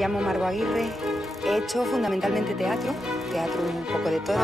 llamo Margo Aguirre. He hecho fundamentalmente teatro, teatro un poco de todo.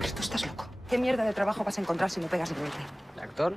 Pero tú estás loco. ¿Qué mierda de trabajo vas a encontrar si no pegas el verde? ¿El actor?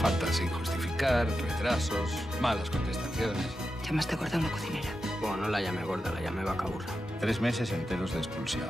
Faltas sin justificar, retrasos, malas contestaciones. Llamaste gorda a una cocinera. Bueno, no la llamé gorda, la llamé vaca burra. Tres meses enteros de expulsión.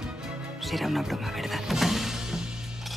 Será una broma, ¿verdad?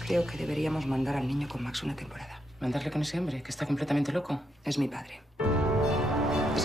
Creo que deberíamos mandar al niño con Max una temporada. ¿Mandarle con ese hombre que está completamente loco? Es mi padre.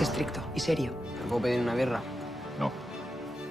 Es estricto y serio. ¿Me puedo pedir una birra? No.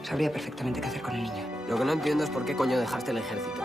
Sabría perfectamente qué hacer con el niño. Lo que no entiendo es por qué coño dejaste el ejército.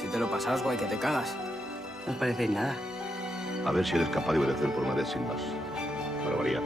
Si te lo pasabas, guay, que te cagas. No os parecéis nada. A ver si eres capaz de obedecer por una vez sin más. Para variar.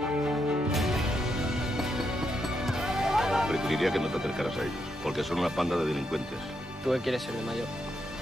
Preferiría que no te acercaras a ellos, porque son una panda de delincuentes. ¿Tú qué quieres ser de mayor?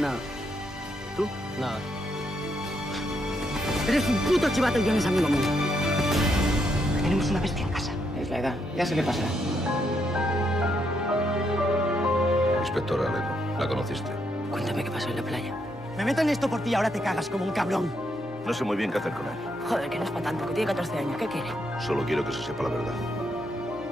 Nada. ¿Tú? Nada. Eres un puto chivato y eres amigo mío. Tenemos una bestia en casa. Es la edad. Ya se le pasará. Inspectora Aledo, ¿la conociste? Cuéntame qué pasó en la playa. Me meto en esto por ti y ahora te cagas como un cabrón. No sé muy bien qué hacer con él. Joder, que no es para tanto, que tiene 14 años. ¿Qué quiere? Solo quiero que se sepa la verdad.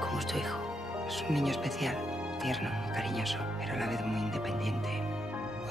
¿Cómo es tu hijo? Es un niño especial, tierno, cariñoso, pero a la vez muy independiente.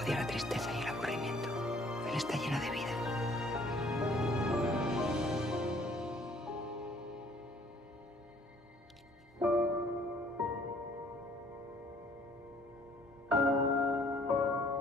Odia la tristeza y el aburrimiento.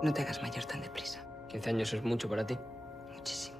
No te hagas mayor tan deprisa. 15 años es mucho para ti. Muchísimo.